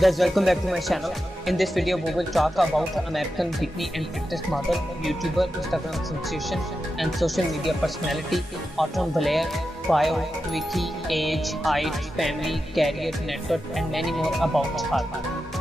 Guys, welcome back to my channel. In this video, we will talk about American bikini and fitness model, YouTuber, Instagram sensation, and social media personality, Autumn Blair, bio, wiki, age, height, family, career, network, and many more about her.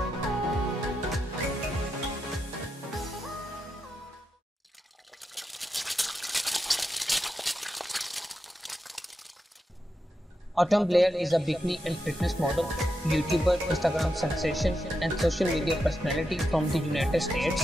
Autumn Blair is a bikini and fitness model, YouTuber, Instagram sensation, and social media personality from the United States.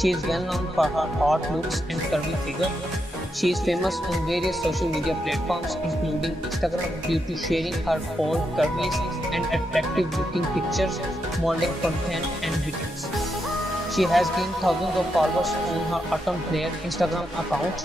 She is well known for her hot looks and curvy figure. She is famous on various social media platforms including Instagram due to sharing her bold, curvy, and attractive looking pictures, modeling content, and videos. She has gained thousands of followers on her Autumn Blair Instagram account.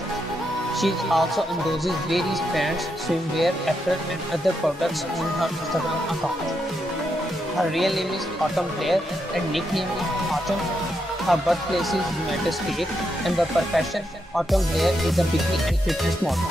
She also endorses various brands, swimwear, apparel and other products on her Instagram account. Her real name is Autumn Blair and nickname is Autumn. Her birthplace is United States and by profession, Autumn Blair is a bikini and fitness model.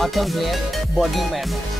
Autumn Blair body matters.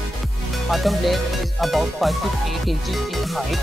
Autumn Blair is about 5 foot 8 inches in height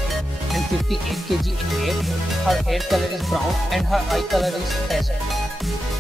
and 58 kg in weight. Her hair color is brown and her eye color is hazel.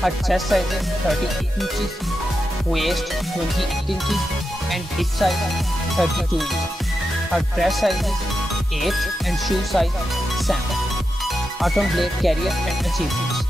Her chest size is 38 inches, waist 28 inches, and hip size 32 inches. Her dress size is 8 and shoe size 7. Autumn Blair career and achievements.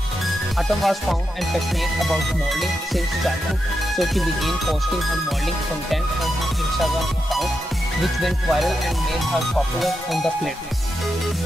Autumn was found and passionate about modeling since childhood, so she began posting her modeling content on her Instagram account, which went viral and made her popular on the platform.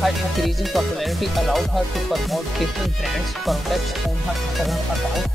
Her increasing popularity allowed her to promote different brands' products on her Instagram account.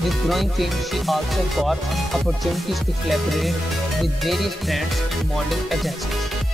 With growing fame, she also got opportunities to collaborate with various brands and modeling agencies.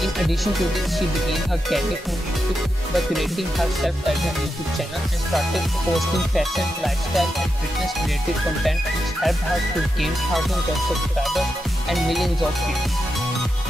In addition to this, she began her career on YouTube by creating her self-titled YouTube channel and started posting fashion, lifestyle, and fitness-related content which helped her to gain thousands of subscribers and millions of views.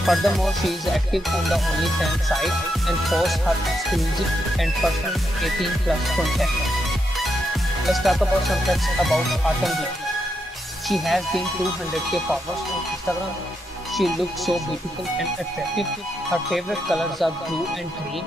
Furthermore, she is active on the OnlyFans site and posts her exclusive and personal 18 plus content. Let's talk about some facts about Autumn Blair. She has gained 200k followers on Instagram. She looks so beautiful and attractive. Her favorite colors are blue and green.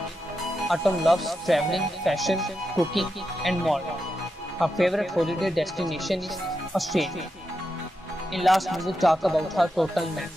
Autumn loves traveling, fashion, cooking, and more. Her favorite holiday destination is Australia. In last, we talk about her total net.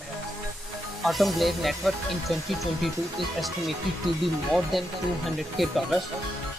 Autumn Blair net worth in 2022 is estimated to be more than 200k dollars,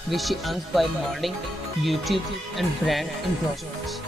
which she earns by modeling, YouTube, and brand endorsements.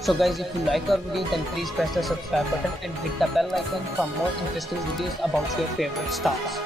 So guys, if you like our video, then please press the subscribe button and hit the bell icon for more interesting videos about your favorite stars.